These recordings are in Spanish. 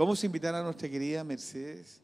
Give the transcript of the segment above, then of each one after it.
Vamos a invitar a nuestra querida Mercedes.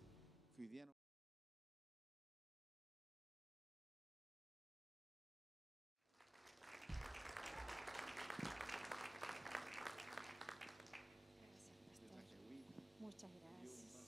Muchas gracias.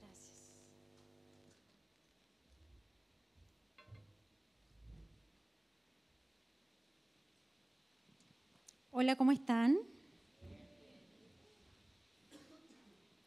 Gracias. Hola, ¿cómo están?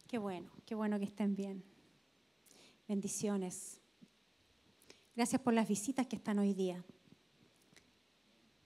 Qué bueno, qué bueno que estén bien. Bendiciones. Gracias por las visitas que están hoy día.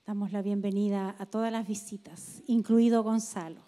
Damos la bienvenida a todas las visitas, incluido Gonzalo.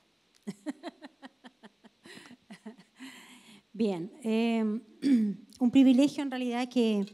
Bien, eh, un privilegio en realidad que,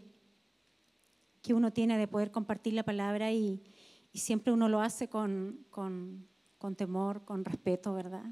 que uno tiene de poder compartir la palabra y, siempre uno lo hace con, con- con temor, con respeto, ¿verdad?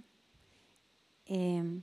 Eh,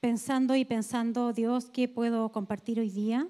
pensando y pensando, Dios, ¿qué puedo compartir hoy día?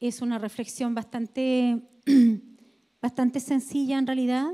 Es una reflexión bastante, bastante sencilla en realidad,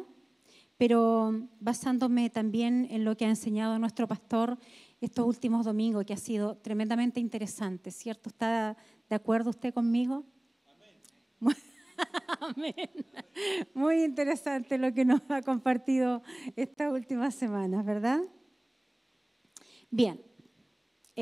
pero basándome también en lo que ha enseñado nuestro pastor estos últimos domingos, que ha sido tremendamente interesante, ¿cierto? ¿Está de acuerdo usted conmigo? Amén. Muy interesante lo que nos ha compartido estas últimas semanas, ¿verdad? Bien,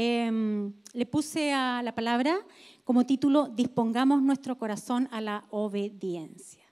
Em, le puse a la palabra como título, dispongamos nuestro corazón a la obediencia.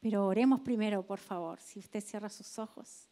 Pero oremos primero, por favor, si usted cierra sus ojos.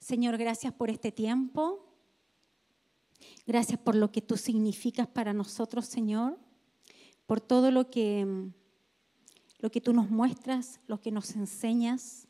Señor, gracias por este tiempo. Gracias por lo que tú significas para nosotros, Señor. Por todo lo que, lo que tú nos muestras, lo que nos enseñas.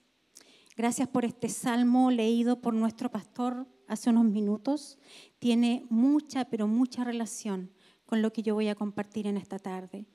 Gracias por este salmo leído por nuestro pastor hace unos minutos. Tiene mucha, pero mucha relación con lo que yo voy a compartir en esta tarde.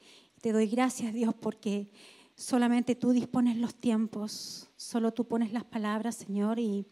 Te doy gracias, Dios, porque solamente tú dispones los tiempos, solo tú pones las palabras, Señor, y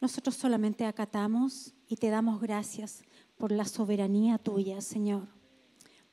nosotros solamente acatamos y te damos gracias por la soberanía tuya, Señor.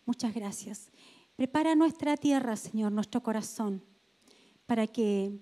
Muchas gracias. Prepara nuestra tierra, Señor, nuestro corazón, para que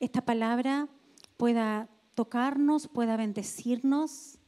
esta palabra pueda tocarnos, pueda bendecirnos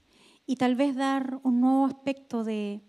y tal vez dar un nuevo aspecto de,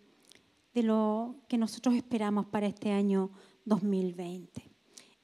de lo que nosotros esperamos para este año 2020.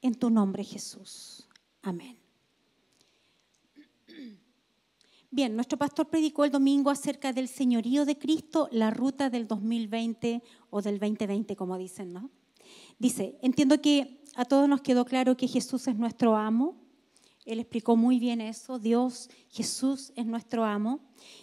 En tu nombre, Jesús. Amén. Bien, nuestro pastor predicó el domingo acerca del señorío de Cristo, la ruta del 2020 o del 2020, como dicen, ¿no? Dice, entiendo que a todos nos quedó claro que Jesús es nuestro amo. Él explicó muy bien eso. Dios, Jesús es nuestro amo.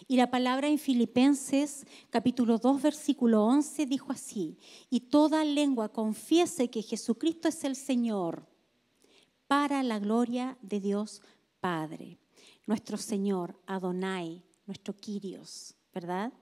Y la palabra en Filipenses capítulo 2, versículo 11 dijo así, y toda lengua confiese que Jesucristo es el Señor para la gloria de Dios Padre. Nuestro Señor, Adonai, nuestro Kyrios, ¿verdad?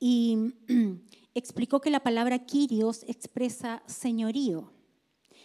Y explicó que la palabra Kyrios expresa señorío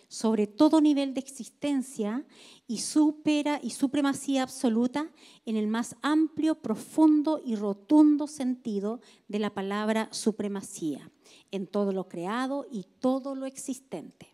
sobre todo nivel de existencia y supera y supremacía absoluta en el más amplio, profundo y rotundo sentido de la palabra supremacía, en todo lo creado y todo lo existente.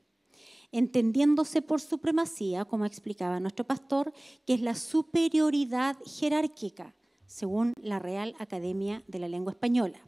Entendiéndose por supremacía, como explicaba nuestro pastor, que es la superioridad jerárquica, según la Real Academia de la Lengua Española.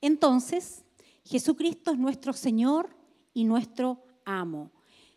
Entonces, Jesucristo es nuestro Señor y nuestro amo.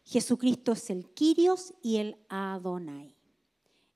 Jesucristo es el Kyrios y el Adonai.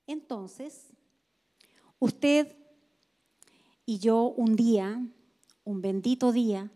Entonces, usted y yo un día, un bendito día,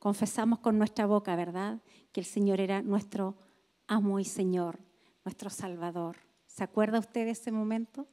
confesamos con nuestra boca, ¿verdad?, que el Señor era nuestro amo y Señor, nuestro Salvador. ¿Se acuerda usted de ese momento?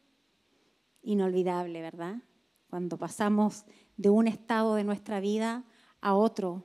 Inolvidable, ¿verdad? Cuando pasamos de un estado de nuestra vida a otro,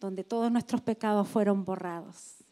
donde todos nuestros pecados fueron borrados.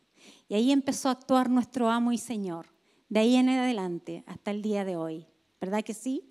Y ahí empezó a actuar nuestro amo y Señor, de ahí en adelante hasta el día de hoy. ¿Verdad que sí?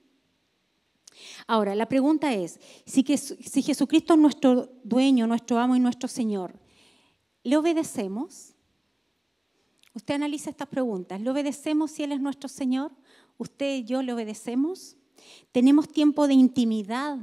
Ahora, la pregunta es, si, Jesucristo es nuestro dueño, nuestro amo y nuestro Señor, ¿le obedecemos? Usted analiza estas preguntas. ¿Le obedecemos si Él es nuestro Señor? ¿Usted y yo le obedecemos? ¿Tenemos tiempo de intimidad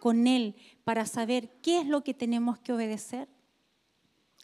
con Él para saber qué es lo que tenemos que obedecer?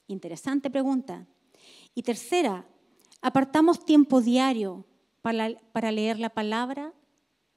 Interesante pregunta. Y tercera, apartamos tiempo diario para, leer la palabra,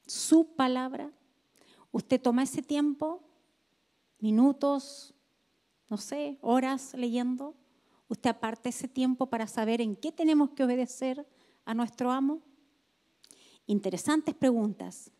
su palabra. Usted toma ese tiempo, minutos, no sé, horas leyendo. Usted aparte ese tiempo para saber en qué tenemos que obedecer a nuestro amo. Interesantes preguntas.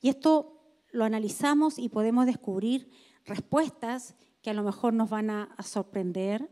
Y esto lo analizamos y podemos descubrir respuestas que a lo mejor nos van a, sorprender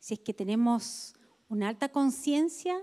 si es que tenemos una alta conciencia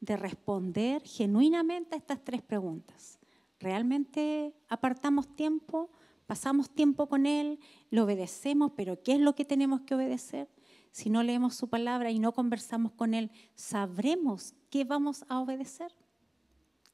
de responder genuinamente a estas tres preguntas. ¿Realmente apartamos tiempo? ¿Pasamos tiempo con Él? ¿Le obedecemos? ¿Pero qué es lo que tenemos que obedecer? Si no leemos su palabra y no conversamos con Él, ¿sabremos qué vamos a obedecer?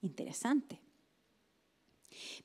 Interesante.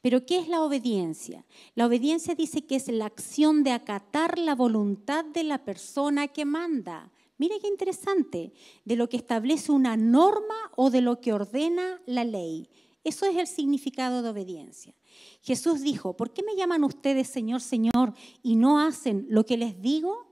Pero ¿qué es la obediencia? La obediencia dice que es la acción de acatar la voluntad de la persona que manda. Mire qué interesante, de lo que establece una norma o de lo que ordena la ley. Eso es el significado de obediencia. Jesús dijo, ¿por qué me llaman ustedes Señor, Señor y no hacen lo que les digo?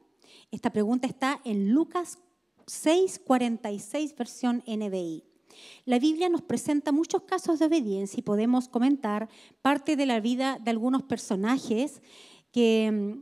Esta pregunta está en Lucas 6, 46, versión NBI. La Biblia nos presenta muchos casos de obediencia y podemos comentar parte de la vida de algunos personajes que,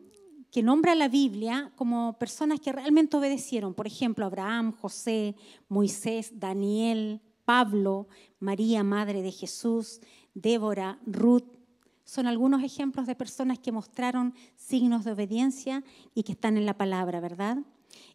que nombra la Biblia como personas que realmente obedecieron. Por ejemplo, Abraham, José, Moisés, Daniel, Pablo, María, Madre de Jesús, Débora, Ruth. Son algunos ejemplos de personas que mostraron signos de obediencia y que están en la palabra, ¿verdad?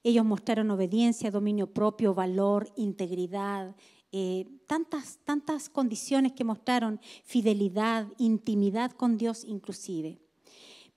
Ellos mostraron obediencia, dominio propio, valor, integridad, eh, tantas, tantas condiciones que mostraron fidelidad, intimidad con Dios inclusive.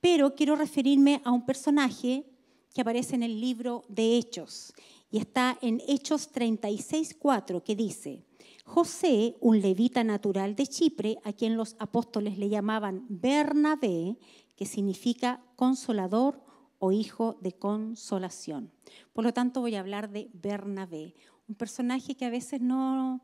Pero quiero referirme a un personaje que aparece en el libro de Hechos y está en Hechos 36.4 que dice, José, un levita natural de Chipre, a quien los apóstoles le llamaban Bernabé, que significa consolador o hijo de consolación. Por lo tanto, voy a hablar de Bernabé, un personaje que a veces no,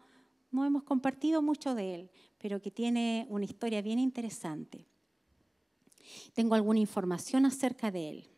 no hemos compartido mucho de él, pero que tiene una historia bien interesante. Tengo alguna información acerca de él.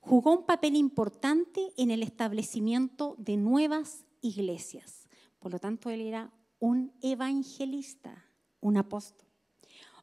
Jugó un papel importante en el establecimiento de nuevas iglesias. Por lo tanto, él era un evangelista, un apóstol.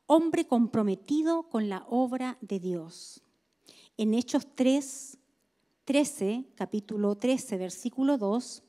Hombre comprometido con la obra de Dios. En Hechos 3, 13, capítulo 13, versículo 2,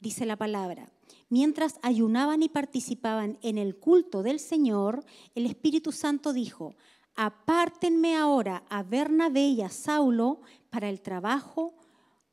dice la palabra, mientras ayunaban y participaban en el culto del Señor, el Espíritu Santo dijo, apártenme ahora a Bernabé y a Saulo para el trabajo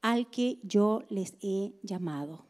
al que yo les he llamado.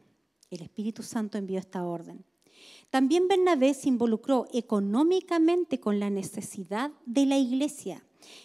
El Espíritu Santo envió esta orden. También Bernabé se involucró económicamente con la necesidad de la iglesia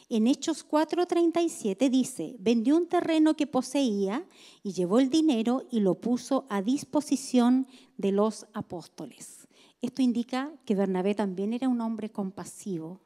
en Hechos 4:37 dice, vendió un terreno que poseía y llevó el dinero y lo puso a disposición de los apóstoles. Esto indica que Bernabé también era un hombre compasivo,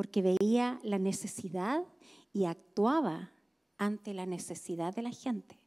porque veía la necesidad y actuaba ante la necesidad de la gente.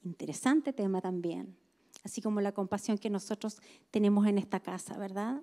Interesante tema también, así como la compasión que nosotros tenemos en esta casa, ¿verdad?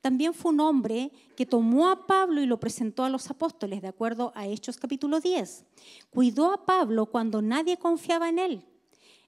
También fue un hombre que tomó a Pablo y lo presentó a los apóstoles, de acuerdo a Hechos capítulo 10. Cuidó a Pablo cuando nadie confiaba en él,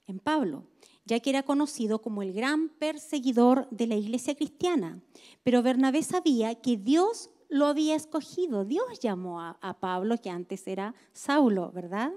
en Pablo, ya que era conocido como el gran perseguidor de la iglesia cristiana. Pero Bernabé sabía que Dios lo había escogido. Dios llamó a, a Pablo, que antes era Saulo, ¿verdad?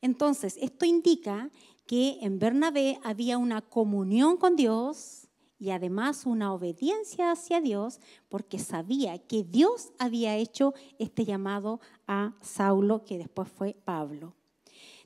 Entonces, esto indica que en Bernabé había una comunión con Dios, y además una obediencia hacia Dios porque sabía que Dios había hecho este llamado a Saulo, que después fue Pablo.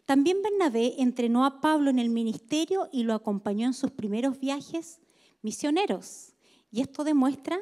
También Bernabé entrenó a Pablo en el ministerio y lo acompañó en sus primeros viajes misioneros. Y esto demuestra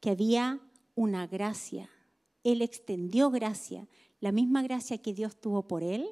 que había una gracia. Él extendió gracia, la misma gracia que Dios tuvo por él,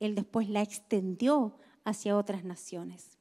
él después la extendió hacia otras naciones.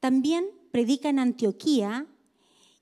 También predica en Antioquía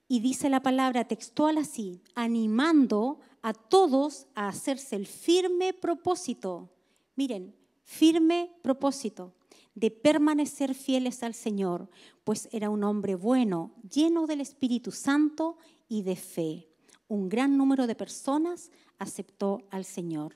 y dice la palabra textual así, animando a todos a hacerse el firme propósito. Miren, firme propósito de permanecer fieles al Señor, pues era un hombre bueno, lleno del Espíritu Santo y de fe. Un gran número de personas aceptó al Señor.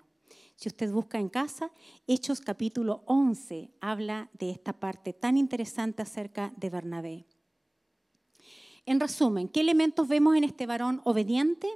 Si usted busca en casa, Hechos capítulo 11 habla de esta parte tan interesante acerca de Bernabé. En resumen, ¿qué elementos vemos en este varón obediente?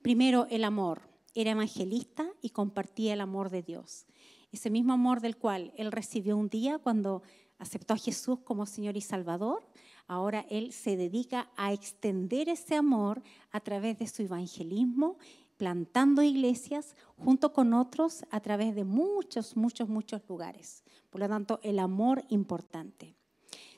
Primero, el amor. Era evangelista y compartía el amor de Dios. Ese mismo amor del cual él recibió un día cuando aceptó a Jesús como Señor y Salvador, ahora él se dedica a extender ese amor a través de su evangelismo, plantando iglesias junto con otros a través de muchos, muchos, muchos lugares. Por lo tanto, el amor importante.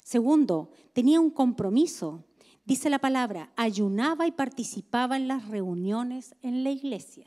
Segundo, tenía un compromiso. Dice la palabra, ayunaba y participaba en las reuniones en la iglesia.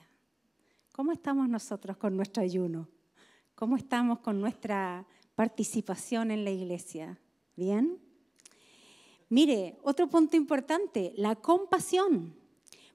¿Cómo estamos nosotros con nuestro ayuno? ¿Cómo estamos con nuestra participación en la iglesia? ¿Bien? Mire, otro punto importante, la compasión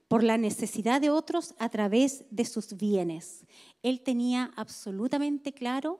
por la necesidad de otros a través de sus bienes. Él tenía absolutamente claro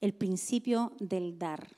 el principio del dar,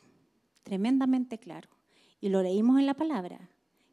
tremendamente claro. Y lo leímos en la palabra,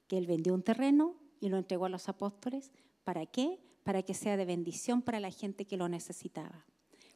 que él vendió un terreno y lo entregó a los apóstoles. ¿Para qué? Para que sea de bendición para la gente que lo necesitaba.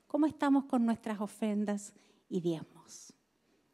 ¿Cómo estamos con nuestras ofrendas y diezmos?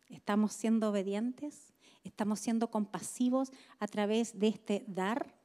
¿Estamos siendo obedientes? ¿Estamos siendo compasivos a través de este dar?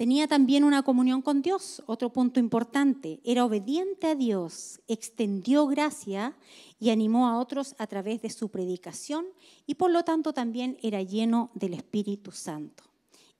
Tenía también una comunión con Dios, otro punto importante. Era obediente a Dios, extendió gracia y animó a otros a través de su predicación y por lo tanto también era lleno del Espíritu Santo.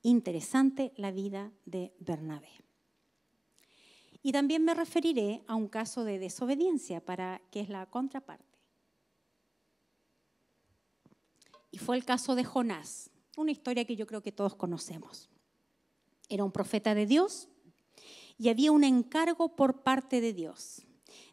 Interesante la vida de Bernabé. Y también me referiré a un caso de desobediencia, para que es la contraparte. Y fue el caso de Jonás, una historia que yo creo que todos conocemos era un profeta de Dios y había un encargo por parte de Dios.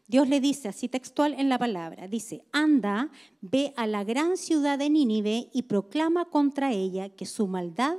Dios le dice, así textual en la palabra, dice, anda, ve a la gran ciudad de Nínive y proclama contra ella que su maldad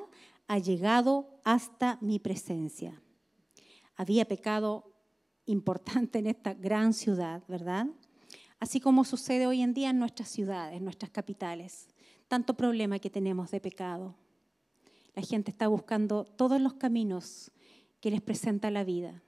ha llegado hasta mi presencia. Había pecado importante en esta gran ciudad, ¿verdad? Así como sucede hoy en día en nuestras ciudades, en nuestras capitales. Tanto problema que tenemos de pecado. La gente está buscando todos los caminos que les presenta la vida,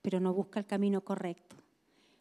pero no busca el camino correcto.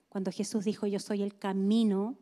Cuando Jesús dijo, yo soy el camino,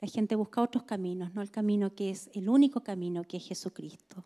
la gente busca otros caminos, no el camino que es el único camino, que es Jesucristo.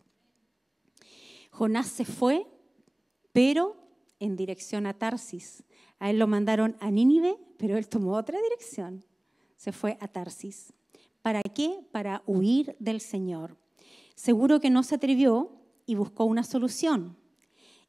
Jonás se fue, pero en dirección a Tarsis. A él lo mandaron a Nínive, pero él tomó otra dirección. Se fue a Tarsis. ¿Para qué? Para huir del Señor. Seguro que no se atrevió y buscó una solución,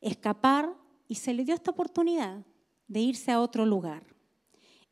escapar y se le dio esta oportunidad de irse a otro lugar.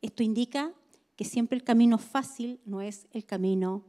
Esto indica que siempre el camino fácil no es el camino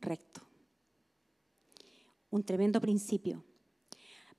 recto. Un tremendo principio.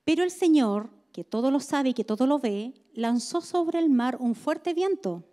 Pero el Señor, que todo lo sabe y que todo lo ve, lanzó sobre el mar un fuerte viento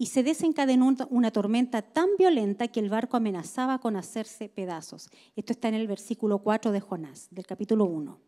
y se desencadenó una tormenta tan violenta que el barco amenazaba con hacerse pedazos. Esto está en el versículo 4 de Jonás, del capítulo 1.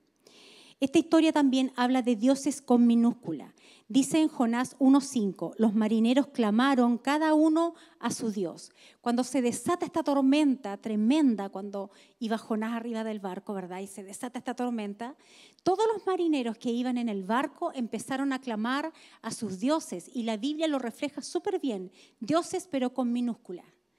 Esta historia también habla de dioses con minúscula. Dice en Jonás 1.5, los marineros clamaron cada uno a su Dios. Cuando se desata esta tormenta tremenda, cuando iba Jonás arriba del barco, ¿verdad? Y se desata esta tormenta, todos los marineros que iban en el barco empezaron a clamar a sus dioses. Y la Biblia lo refleja súper bien. Dioses pero con minúscula.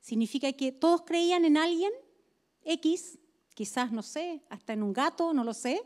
Significa que todos creían en alguien, X, quizás, no sé, hasta en un gato, no lo sé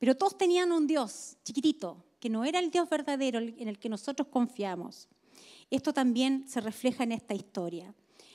pero todos tenían un Dios chiquitito, que no era el Dios verdadero en el que nosotros confiamos. Esto también se refleja en esta historia.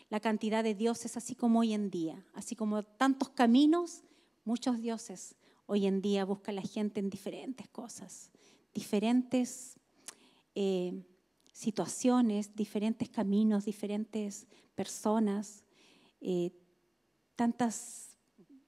La cantidad de dioses, así como hoy en día, así como tantos caminos, muchos dioses hoy en día buscan la gente en diferentes cosas, diferentes eh, situaciones, diferentes caminos, diferentes personas, eh, tantas,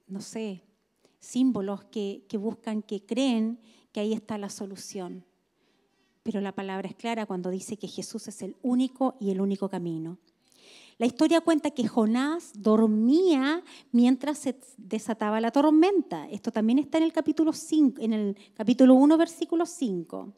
no sé, símbolos que, buscan, que creen que ahí está la solución. Pero la palabra es clara cuando dice que Jesús es el único y el único camino. La historia cuenta que Jonás dormía mientras se desataba la tormenta. Esto también está en el capítulo, 5, en el capítulo 1, versículo 5.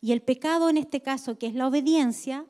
Y el pecado en este caso, que es la obediencia,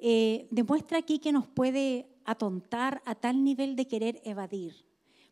eh, demuestra aquí que nos puede atontar a tal nivel de querer evadir.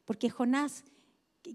Porque Jonás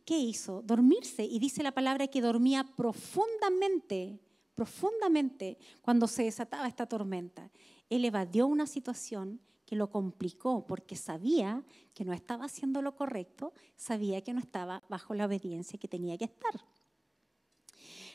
¿qué hizo? Dormirse. Y dice la palabra que dormía profundamente, profundamente cuando se desataba esta tormenta. Él evadió una situación que lo complicó porque sabía que no estaba haciendo lo correcto, sabía que no estaba bajo la obediencia que tenía que estar.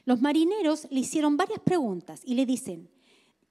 Los marineros le hicieron varias preguntas y le dicen,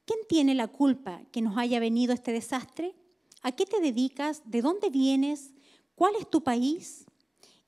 ¿quién tiene la culpa que nos haya venido este desastre? ¿A qué te dedicas? ¿De dónde vienes? ¿Cuál es tu país?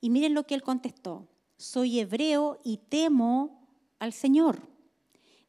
Y miren lo que él contestó. Soy hebreo y temo al Señor,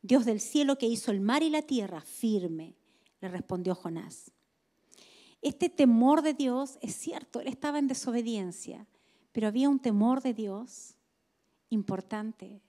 Dios del cielo que hizo el mar y la tierra, firme, le respondió Jonás. Este temor de Dios es cierto, él estaba en desobediencia, pero había un temor de Dios importante.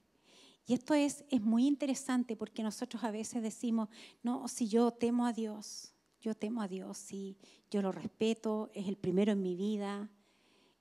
Y esto es, es muy interesante porque nosotros a veces decimos, no, si yo temo a Dios, yo temo a Dios, sí, yo lo respeto, es el primero en mi vida,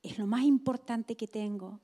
es lo más importante que tengo.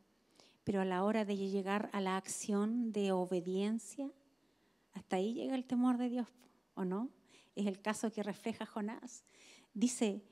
Pero a la hora de llegar a la acción de obediencia, hasta ahí llega el temor de Dios, ¿o no? Es el caso que refleja Jonás. Dice,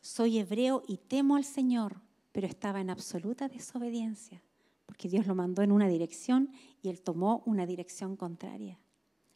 soy hebreo y temo al Señor, pero estaba en absoluta desobediencia, porque Dios lo mandó en una dirección y él tomó una dirección contraria.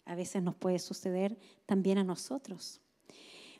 A veces nos puede suceder también a nosotros.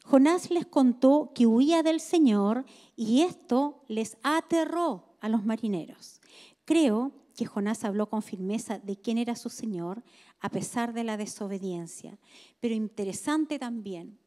Jonás les contó que huía del Señor y esto les aterró a los marineros. Creo que Jonás habló con firmeza de quién era su Señor a pesar de la desobediencia. Pero interesante también,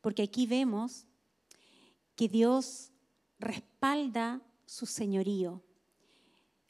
porque aquí vemos que Dios respalda su señorío.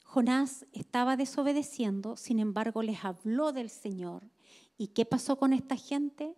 Jonás estaba desobedeciendo, sin embargo les habló del Señor. ¿Y qué pasó con esta gente?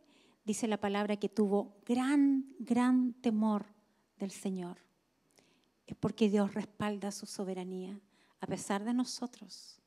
Dice la palabra que tuvo gran, gran temor del Señor. Es porque Dios respalda su soberanía a pesar de nosotros.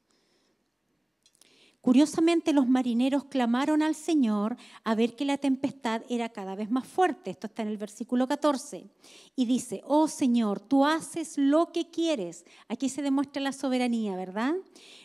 Curiosamente, los marineros clamaron al Señor a ver que la tempestad era cada vez más fuerte. Esto está en el versículo 14. Y dice, oh Señor, tú haces lo que quieres. Aquí se demuestra la soberanía, ¿verdad?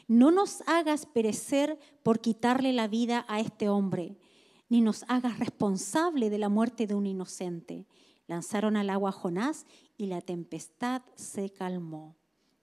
No nos hagas perecer por quitarle la vida a este hombre ni nos hagas responsable de la muerte de un inocente. Lanzaron al agua a Jonás y la tempestad se calmó.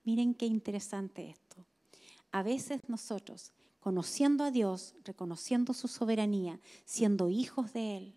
Miren qué interesante esto. A veces nosotros, conociendo a Dios, reconociendo su soberanía, siendo hijos de Él,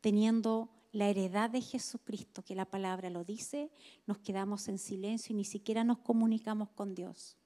teniendo la heredad de Jesucristo, que la palabra lo dice, nos quedamos en silencio y ni siquiera nos comunicamos con Dios.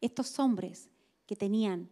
Estos hombres que tenían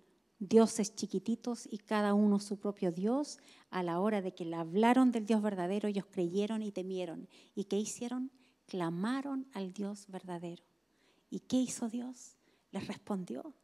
dioses chiquititos y cada uno su propio Dios, a la hora de que le hablaron del Dios verdadero, ellos creyeron y temieron. ¿Y qué hicieron? Clamaron al Dios verdadero. ¿Y qué hizo Dios? Les respondió.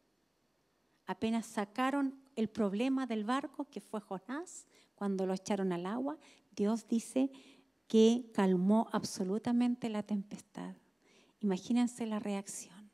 Apenas sacaron el problema del barco, que fue Jonás, cuando lo echaron al agua, Dios dice que calmó absolutamente la tempestad. Imagínense la reacción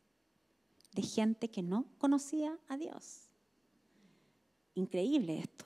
de gente que no conocía a Dios. Increíble esto.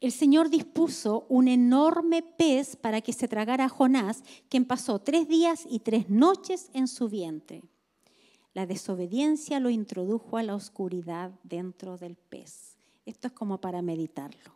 El Señor dispuso un enorme pez para que se tragara a Jonás, quien pasó tres días y tres noches en su vientre. La desobediencia lo introdujo a la oscuridad dentro del pez. Esto es como para meditarlo.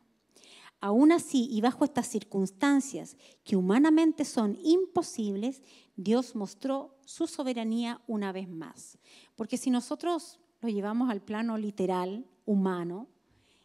Aún así, y bajo estas circunstancias que humanamente son imposibles, Dios mostró su soberanía una vez más. Porque si nosotros lo llevamos al plano literal, humano,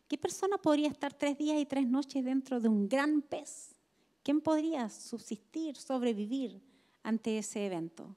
¿qué persona podría estar tres días y tres noches dentro de un gran pez? ¿Quién podría subsistir, sobrevivir ante ese evento?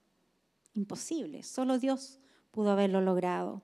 Imposible, solo Dios pudo haberlo logrado.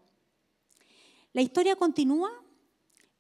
La historia continúa,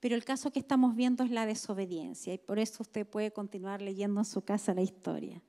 pero el caso que estamos viendo es la desobediencia y por eso usted puede continuar leyendo en su casa la historia.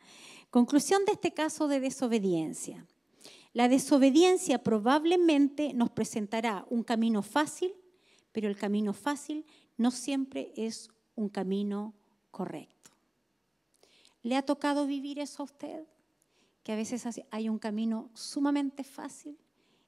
Conclusión de este caso de desobediencia. La desobediencia probablemente nos presentará un camino fácil pero el camino fácil no siempre es un camino correcto. ¿Le ha tocado vivir eso a usted? Que a veces hay un camino sumamente fácil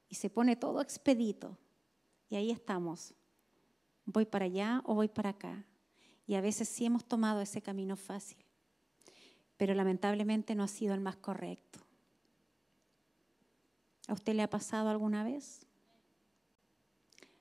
y se pone todo expedito. Y ahí estamos. Voy para allá o voy para acá. Y a veces sí hemos tomado ese camino fácil, pero lamentablemente no ha sido el más correcto. ¿A usted le ha pasado alguna vez?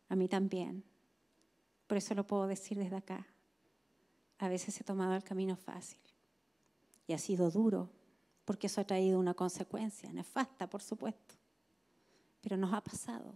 A mí también. Por eso lo puedo decir desde acá. A veces he tomado el camino fácil y ha sido duro, porque eso ha traído una consecuencia nefasta, por supuesto. Pero nos ha pasado.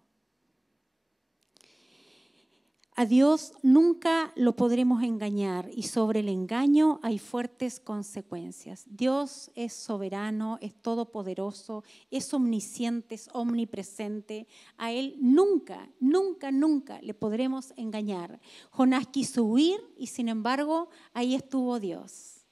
A Dios nunca lo podremos engañar y sobre el engaño hay fuertes consecuencias. Dios es soberano, es todopoderoso, es omnisciente, es omnipresente. A Él nunca, nunca, nunca le podremos engañar. Jonás quiso huir y sin embargo ahí estuvo Dios.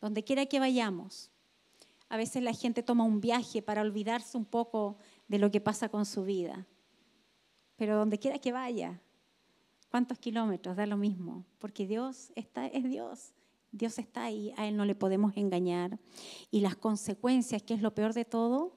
Donde quiera que vayamos. A veces la gente toma un viaje para olvidarse un poco de lo que pasa con su vida. Pero donde quiera que vaya, ¿Cuántos kilómetros? Da lo mismo, porque Dios está, es Dios. Dios está ahí, a Él no le podemos engañar. Y las consecuencias, que es lo peor de todo,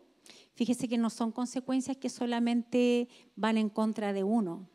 fíjese que no son consecuencias que solamente van en contra de uno.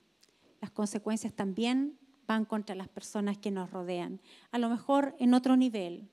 Las consecuencias también van contra las personas que nos rodean. A lo mejor en otro nivel,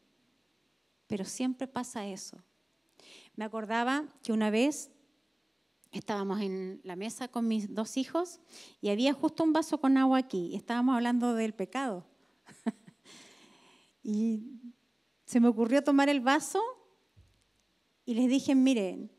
pero siempre pasa eso. Me acordaba que una vez estábamos en la mesa con mis dos hijos y había justo un vaso con agua aquí. Estábamos hablando del pecado. y se me ocurrió tomar el vaso y les dije, miren,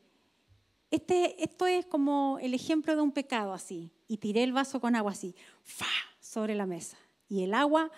este, esto es como el ejemplo de un pecado así. Y tiré el vaso con agua así, ¡fa! sobre la mesa. Y el agua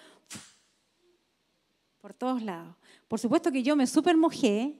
por todos lados. Por supuesto que yo me super mojé,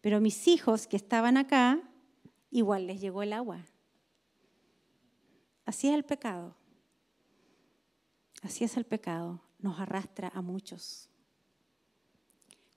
pero mis hijos que estaban acá igual les llegó el agua. Así es el pecado. Así es el pecado. Nos arrastra a muchos.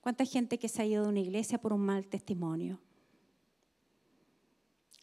¿Cuánta gente que se ha ido de una iglesia por un mal testimonio?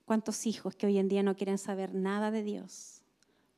¿Cuántos hijos que hoy en día no quieren saber nada de Dios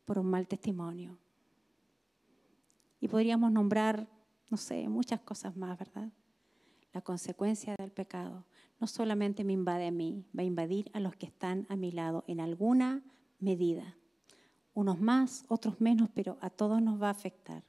por un mal testimonio? Y podríamos nombrar, no sé, muchas cosas más, ¿verdad? La consecuencia del pecado no solamente me invade a mí, va a invadir a los que están a mi lado en alguna medida. Unos más, otros menos, pero a todos nos va a afectar.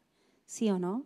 ¿Sí o no?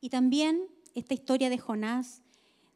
Y también esta historia de Jonás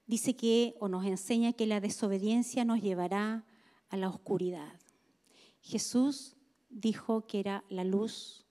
dice que, o nos enseña que la desobediencia nos llevará a la oscuridad. Jesús dijo que era la luz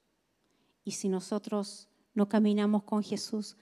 y si nosotros no caminamos con Jesús,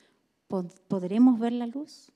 ¿podremos ver la luz?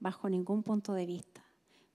Bajo ningún punto de vista.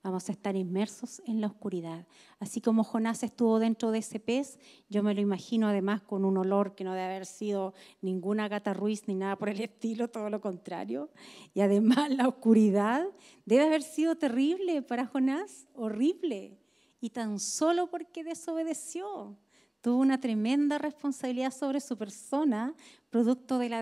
Vamos a estar inmersos en la oscuridad. Así como Jonás estuvo dentro de ese pez, yo me lo imagino además con un olor que no debe haber sido ninguna gata ruiz ni nada por el estilo, todo lo contrario. Y además la oscuridad debe haber sido terrible para Jonás, horrible. Y tan solo porque desobedeció tuvo una tremenda responsabilidad sobre su persona, producto de la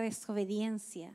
desobediencia.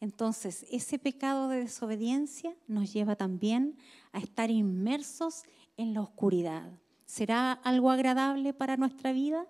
Entonces, ese pecado de desobediencia nos lleva también a estar inmersos en la oscuridad. ¿Será algo agradable para nuestra vida?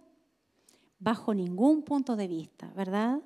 Bajo ningún punto de vista, ¿verdad?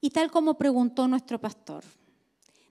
Y tal como preguntó nuestro pastor,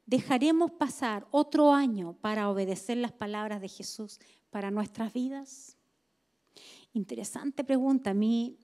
¿dejaremos pasar otro año para obedecer las palabras de Jesús para nuestras vidas? Interesante pregunta. A mí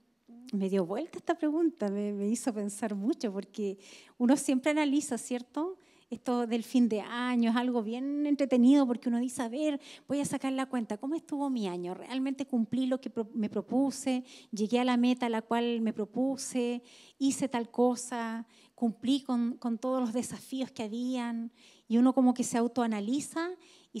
me dio vuelta esta pregunta, me, hizo pensar mucho, porque uno siempre analiza, ¿cierto? Esto del fin de año es algo bien entretenido porque uno dice, a ver, voy a sacar la cuenta, ¿cómo estuvo mi año? ¿Realmente cumplí lo que me propuse? ¿Llegué a la meta a la cual me propuse? ¿Hice tal cosa? ¿Cumplí con, con todos los desafíos que habían? Y uno como que se autoanaliza y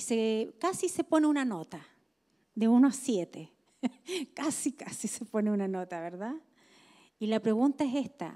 se, casi se pone una nota de 1 a 7 casi, casi se pone una nota, ¿verdad? Y la pregunta es esta.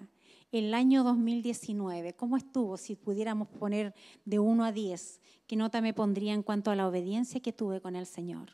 El año 2019, ¿cómo estuvo? Si pudiéramos poner de 1 a 10, ¿qué nota me pondría en cuanto a la obediencia que tuve con el Señor?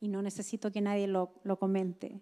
Y no necesito que nadie lo, comente,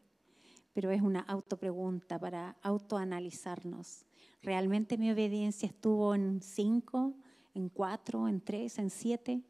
pero es una autopregunta para autoanalizarnos. ¿Realmente mi obediencia estuvo en 5, en 4, en 3, en 7,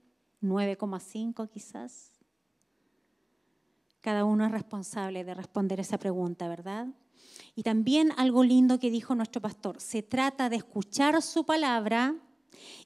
9,5 quizás? Cada uno es responsable de responder esa pregunta, ¿verdad? Y también algo lindo que dijo nuestro pastor, se trata de escuchar su palabra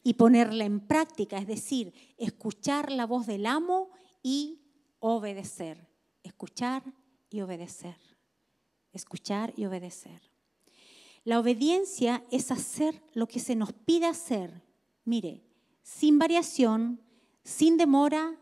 y ponerla en práctica, es decir, escuchar la voz del amo y obedecer. Escuchar y obedecer. Escuchar y obedecer. La obediencia es hacer lo que se nos pide hacer, mire, sin variación, sin demora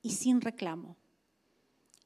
y sin reclamo.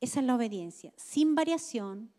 Esa es la obediencia, sin variación,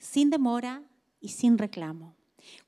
sin demora y sin reclamo.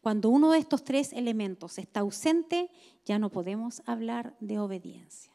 Cuando uno de estos tres elementos está ausente, ya no podemos hablar de obediencia.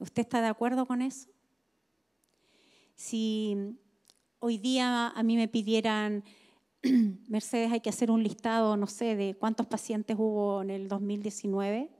¿Usted está de acuerdo con eso? Si hoy día a mí me pidieran, Mercedes, hay que hacer un listado, no sé, de cuántos pacientes hubo en el 2019,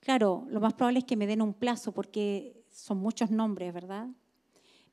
claro, lo más probable es que me den un plazo porque son muchos nombres, ¿verdad?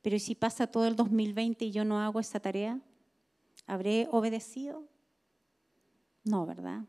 Pero ¿y si pasa todo el 2020 y yo no hago esa tarea? ¿Habré obedecido? No, ¿verdad?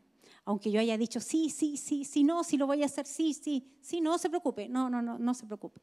Aunque yo haya dicho, sí, sí, sí, sí, no, sí lo voy a hacer, sí, sí, sí, no se preocupe, no, no, no, no se preocupe.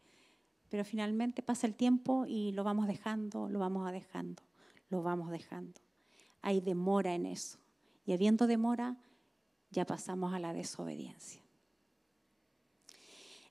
Pero finalmente pasa el tiempo y lo vamos dejando, lo vamos dejando, lo vamos dejando. Hay demora en eso. Y habiendo demora, ya pasamos a la desobediencia.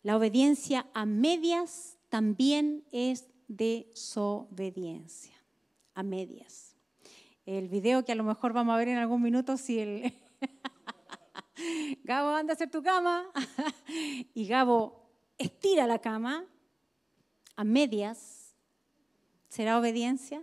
La obediencia a medias también es desobediencia. A medias. El video que a lo mejor vamos a ver en algún minuto, si el Gabo anda a hacer tu cama y Gabo estira la cama a medias, ¿será obediencia?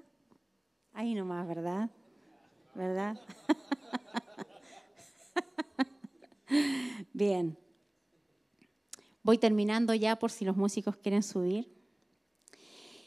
Ahí nomás, ¿verdad? ¿Verdad? Bien. Voy terminando ya por si los músicos quieren subir.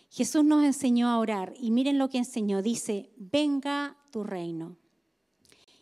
Jesús nos enseñó a orar y miren lo que enseñó. Dice, venga tu reino.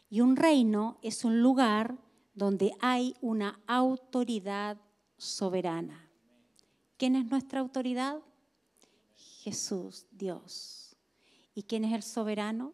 Y un reino es un lugar donde hay una autoridad soberana. ¿Quién es nuestra autoridad? Jesús, Dios. ¿Y quién es el soberano?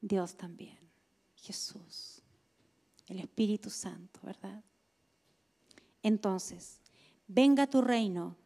Dios también, Jesús, el Espíritu Santo, ¿verdad? Entonces, venga tu reino,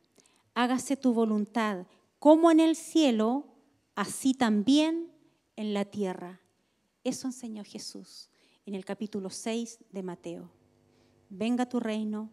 hágase tu voluntad, como en el cielo, así también en la tierra. Eso enseñó Jesús en el capítulo 6 de Mateo. Venga tu reino,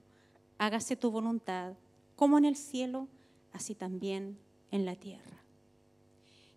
hágase tu voluntad, como en el cielo, así también en la tierra.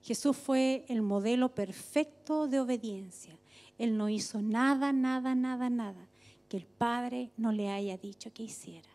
Jesús fue el modelo perfecto de obediencia. Él no hizo nada, nada, nada, nada que el Padre no le haya dicho que hiciera.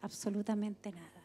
Absolutamente nada.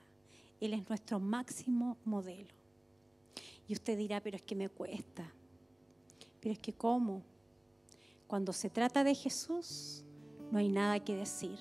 Él es nuestro máximo modelo. Y usted dirá, pero es que me cuesta. Pero es que ¿cómo? Cuando se trata de Jesús, no hay nada que decir,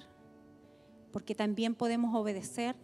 porque también podemos obedecer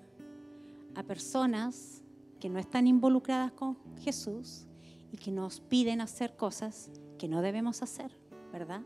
a personas que no están involucradas con Jesús y que nos piden hacer cosas que no debemos hacer, ¿verdad?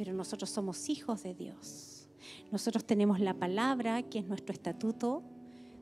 Pero nosotros somos hijos de Dios. Nosotros tenemos la palabra, que es nuestro estatuto,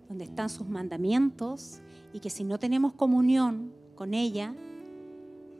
donde están sus mandamientos, y que si no tenemos comunión con ella,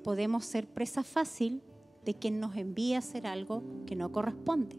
podemos ser presa fácil de quien nos envía a hacer algo que no corresponde.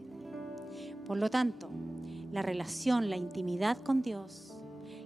Por lo tanto, la relación, la intimidad con Dios,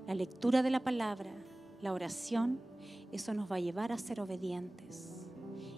la lectura de la palabra, la oración, eso nos va a llevar a ser obedientes.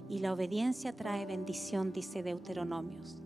Y la obediencia trae bendición, dice Deuteronomios.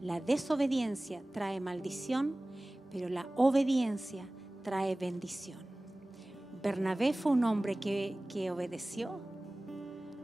La desobediencia trae maldición, pero la obediencia trae bendición. Bernabé fue un hombre que, que obedeció,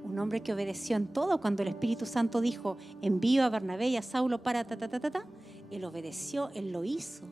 un hombre que obedeció en todo. Cuando el Espíritu Santo dijo, envío a Bernabé y a Saulo para ta, ta, ta, ta, ta él obedeció, él lo hizo.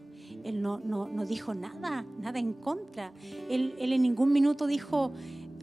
Él no, no, no dijo nada, nada en contra. Él, él en ningún minuto dijo,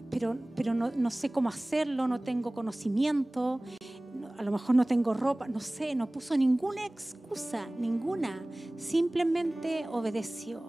pero, pero no, no, sé cómo hacerlo, no tengo conocimiento, a lo mejor no tengo ropa, no sé, no puso ninguna excusa, ninguna. Simplemente obedeció.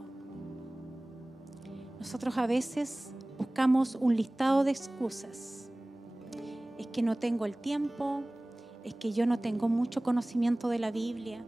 Nosotros a veces buscamos un listado de excusas es que no tengo el tiempo, es que yo no tengo mucho conocimiento de la Biblia.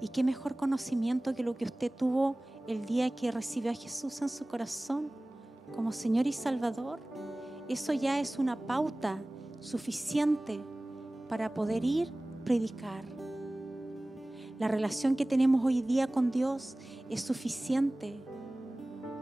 Y qué mejor conocimiento que lo que usted tuvo el día que recibió a Jesús en su corazón como Señor y Salvador. Eso ya es una pauta suficiente para poder ir predicar. La relación que tenemos hoy día con Dios es suficiente.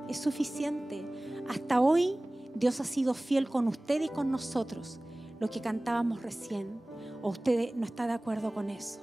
Es suficiente. Hasta hoy Dios ha sido fiel con usted y con nosotros, lo que cantábamos recién, o usted no está de acuerdo con eso.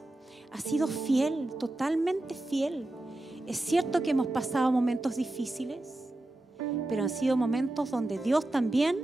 Ha sido fiel, totalmente fiel. Es cierto que hemos pasado momentos difíciles, pero han sido momentos donde Dios también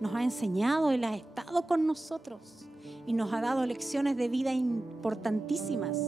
nos ha enseñado, Él ha estado con nosotros y nos ha dado lecciones de vida importantísimas,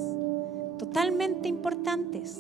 totalmente importantes.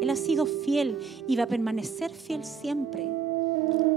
Él ha sido fiel y va a permanecer fiel siempre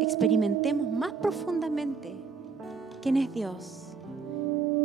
experimentemos más profundamente quién es Dios,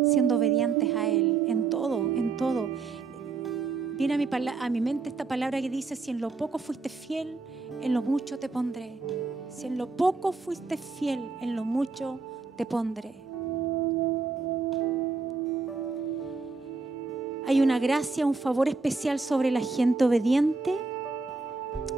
siendo obedientes a Él en todo, en todo. viene a mi, a mi mente esta palabra que dice, si en lo poco fuiste fiel, en lo mucho te pondré. Si en lo poco fuiste fiel, en lo mucho te pondré. Hay una gracia, un favor especial sobre la gente obediente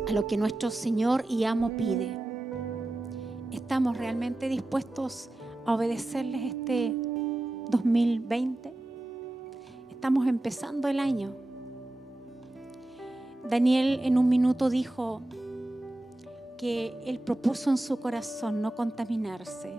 a lo que nuestro Señor y amo pide. ¿Estamos realmente dispuestos a obedecerles este 2020? Estamos empezando el año. Daniel en un minuto dijo que él propuso en su corazón no contaminarse.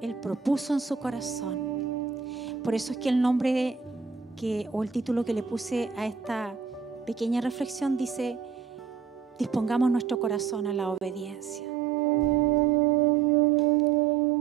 Él propuso en su corazón. Por eso es que el nombre que, o el título que le puse a esta pequeña reflexión dice, dispongamos nuestro corazón a la obediencia.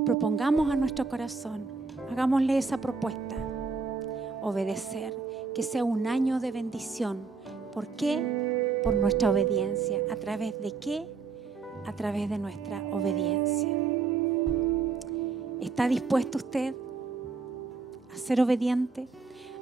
Propongamos a nuestro corazón, hagámosle esa propuesta, obedecer, que sea un año de bendición. ¿Por qué? Por nuestra obediencia. ¿A través de qué? A través de nuestra obediencia. ¿Está dispuesto usted a ser obediente?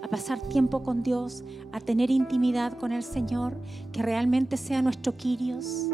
a pasar tiempo con Dios, a tener intimidad con el Señor, que realmente sea nuestro Quirios,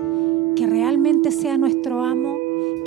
que realmente sea nuestro amo,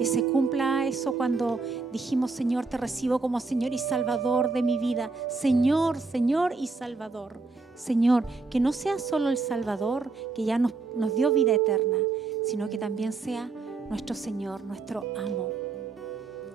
que se cumpla eso cuando dijimos, Señor, te recibo como Señor y Salvador de mi vida. Señor, Señor y Salvador. Señor, que no sea solo el Salvador, que ya nos, nos dio vida eterna, sino que también sea nuestro Señor, nuestro amo.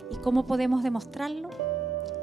¿Y cómo podemos demostrarlo?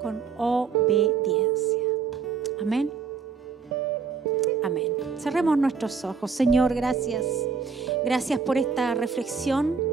Con obediencia. Amén. Amén. Cerremos nuestros ojos. Señor, gracias. Gracias por esta reflexión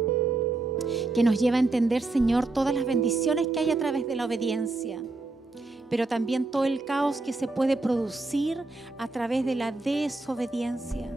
que nos lleva a entender, Señor, todas las bendiciones que hay a través de la obediencia, pero también todo el caos que se puede producir a través de la desobediencia.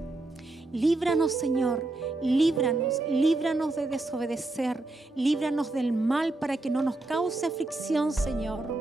Líbranos, Señor, líbranos, líbranos de desobedecer, líbranos del mal para que no nos cause aflicción, Señor.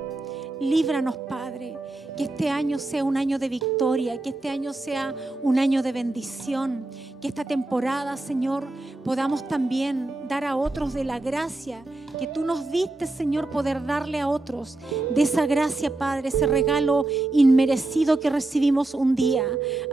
Líbranos, Padre, que este año sea un año de victoria, que este año sea un año de bendición, que esta temporada, Señor, podamos también a otros de la gracia que tú nos diste, Señor, poder darle a otros de esa gracia, Padre, ese regalo inmerecido que recibimos un día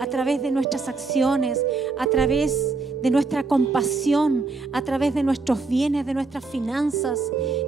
a través de nuestras acciones, a través de nuestra compasión, a través de nuestros bienes, de nuestras finanzas.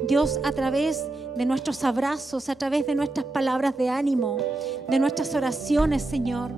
Dios, a través de nuestros abrazos, a través de nuestras palabras de ánimo, de nuestras oraciones, Señor.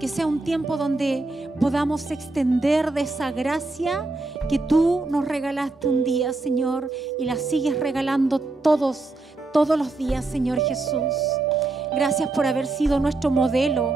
Que sea un tiempo donde podamos extender de esa gracia que tú nos regalaste un día, Señor, y la sigues regalando todos, todos los días, Señor Jesús. Gracias por haber sido nuestro modelo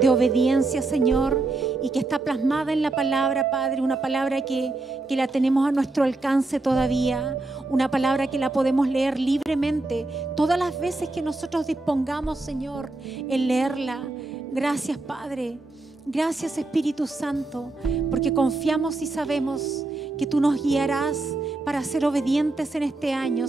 de obediencia, Señor, y que está plasmada en la palabra, Padre, una palabra que, que, la tenemos a nuestro alcance todavía, una palabra que la podemos leer libremente todas las veces que nosotros dispongamos, Señor, en leerla. Gracias, Padre. Gracias Espíritu Santo, porque confiamos y sabemos que tú nos guiarás para ser obedientes en este año,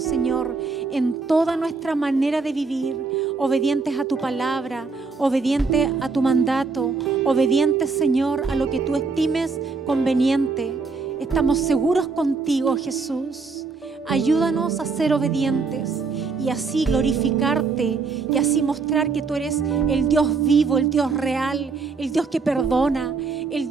Señor, en toda nuestra manera de vivir, obedientes a tu palabra, obedientes a tu mandato, obedientes, Señor, a lo que tú estimes conveniente. Estamos seguros contigo, Jesús. Ayúdanos a ser obedientes y así glorificarte y así mostrar que tú eres el Dios vivo, el Dios real, el Dios que perdona, el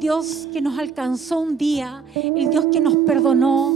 Dios que nos alcanzó un día, el Dios que nos perdonó,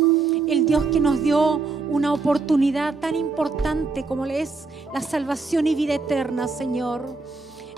el Dios que nos dio una oportunidad tan importante como es la salvación y vida eterna, Señor.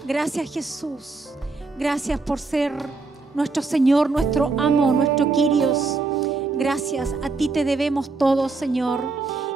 Gracias Jesús, gracias por ser nuestro Señor, nuestro amo, nuestro Quirios. Gracias, a ti te debemos todo, Señor,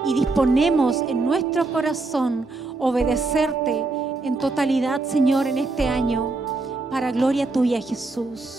y disponemos en nuestro corazón obedecerte en totalidad, Señor, en este año, para gloria tuya, Jesús.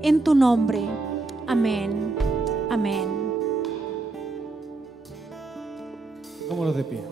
En tu nombre, amén, amén. De pie.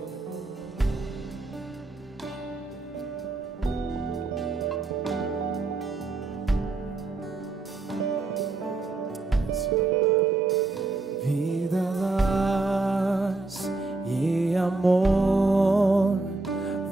Amor.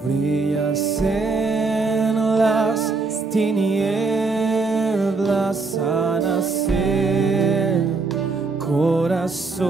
Brillas en las tinieblas a nacer corazón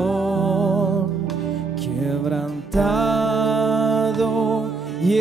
quebrantado y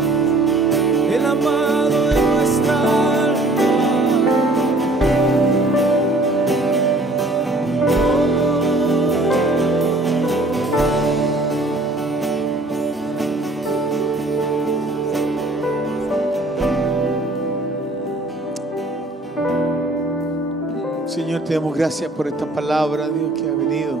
te damos gracias por esta palabra, Dios, que ha venido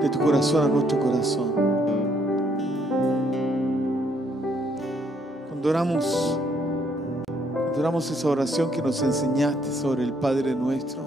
de tu corazón a nuestro corazón. Cuando oramos, cuando oramos esa oración que nos enseñaste sobre el Padre nuestro,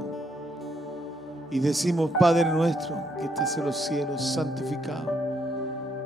y decimos, Padre nuestro, que estás en los cielos, santificado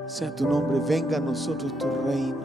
sea tu nombre, venga a nosotros tu reino.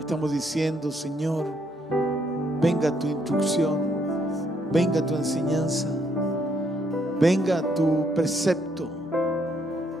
Estamos diciendo, Señor, venga tu instrucción, venga tu enseñanza, venga tu precepto,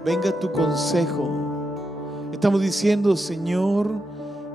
venga tu consejo. Estamos diciendo, Señor,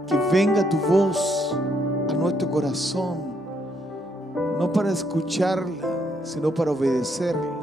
que venga tu voz a nuestro corazón, no para escucharla, sino para obedecerla.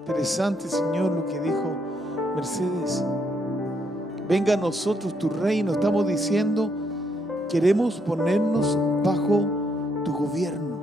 Interesante, Señor, lo que dijo Mercedes. Venga a nosotros tu reino. Estamos diciendo, queremos ponernos bajo tu gobierno.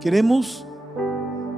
Queremos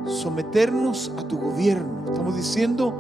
someternos a tu gobierno. Estamos diciendo,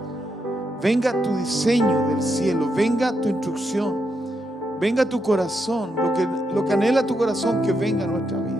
venga tu diseño del cielo, venga tu instrucción, venga tu corazón, lo que, lo anhela tu corazón, que venga a nuestra vida.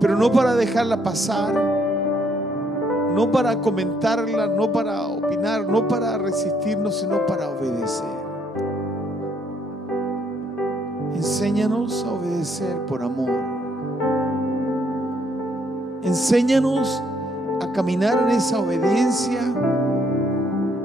Pero no para dejarla pasar, no para comentarla, no para opinar, no para resistirnos, sino para obedecer. Enséñanos a obedecer por amor. Enséñanos a caminar en esa obediencia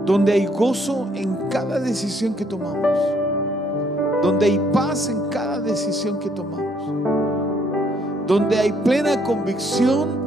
donde hay gozo en cada decisión que tomamos, donde hay paz en cada decisión que tomamos, donde hay plena convicción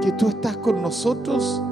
que tú estás con nosotros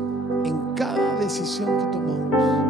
en cada decisión que tomamos.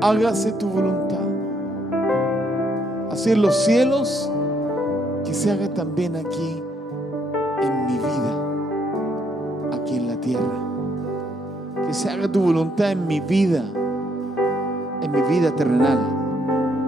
Hágase tu voluntad. Así en los cielos, que se haga también aquí en mi vida, aquí en la tierra. Que se haga tu voluntad en mi vida, en mi vida terrenal.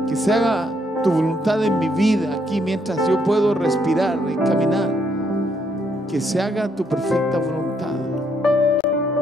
Que se haga tu voluntad en mi vida aquí mientras yo puedo respirar y caminar. Que se haga tu perfecta voluntad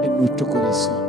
en nuestro corazón.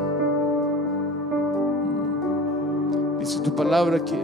Dice tu palabra que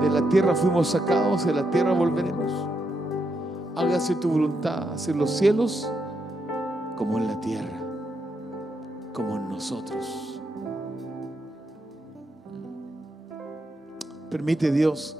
de la tierra fuimos sacados, de la tierra volveremos. Hágase tu voluntad, hacer los cielos como en la tierra, como en nosotros. Permite Dios,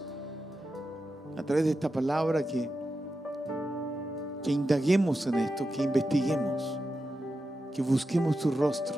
a través de esta palabra, que, que indaguemos en esto, que investiguemos, que busquemos tu rostro,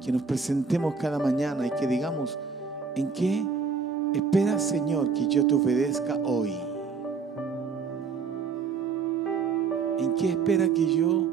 que nos presentemos cada mañana y que digamos, ¿en qué esperas, Señor, que yo te obedezca hoy? ¿En qué espera que yo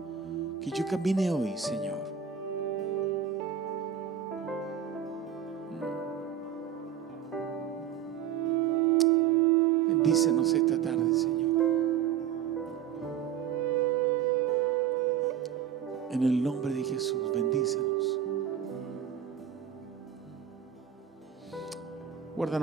que yo camine hoy, Señor?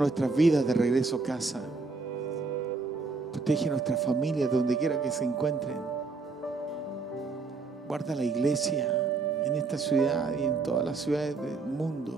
Nuestras vidas de regreso a casa. Protege a nuestra familia donde quiera que se encuentren. Guarda la iglesia en esta ciudad y en todas las ciudades del mundo.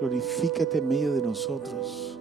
Glorifícate en medio de nosotros.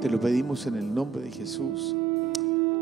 Te lo pedimos en el nombre de Jesús.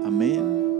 Amén.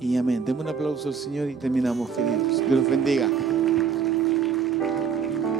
Y amén. Demos un aplauso al Señor y terminamos, queridos. Dios los bendiga.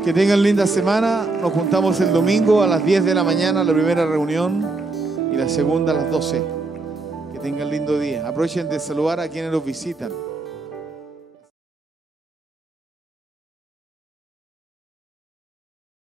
Que tengan linda semana. Nos juntamos el domingo a las 10 de la mañana, la primera reunión, y la segunda a las 12. Que tengan lindo día. Aprovechen de saludar a quienes los visitan.